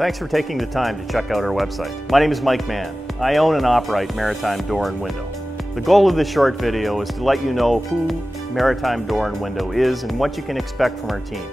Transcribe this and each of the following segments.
Thanks for taking the time to check out our website. My name is Mike Mann. I own and operate Maritime Door and Window. The goal of this short video is to let you know who Maritime Door and Window is and what you can expect from our team.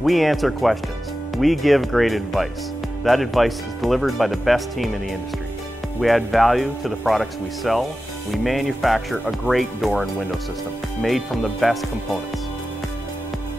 We answer questions. We give great advice. That advice is delivered by the best team in the industry. We add value to the products we sell. We manufacture a great door and window system made from the best components.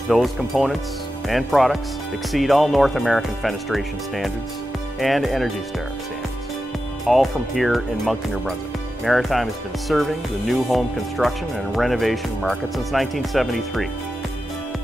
Those components and products exceed all North American fenestration standards and Energy Star standards, all from here in Moncton, New Brunswick. Maritime has been serving the new home construction and renovation market since 1973,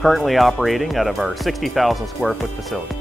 currently operating out of our 60,000 square foot facility.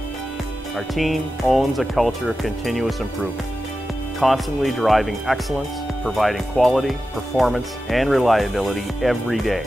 Our team owns a culture of continuous improvement, constantly driving excellence, providing quality, performance, and reliability every day.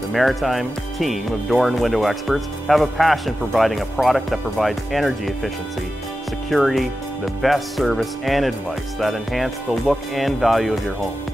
The Maritime team of door and window experts have a passion providing a product that provides energy efficiency, security, the best service and advice that enhance the look and value of your home.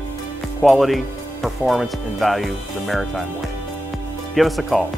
Quality, performance, and value the Maritime way. Give us a call,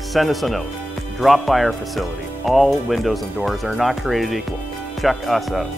send us a note, drop by our facility. All windows and doors are not created equal. Check us out.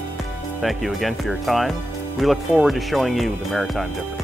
Thank you again for your time. We look forward to showing you the Maritime difference.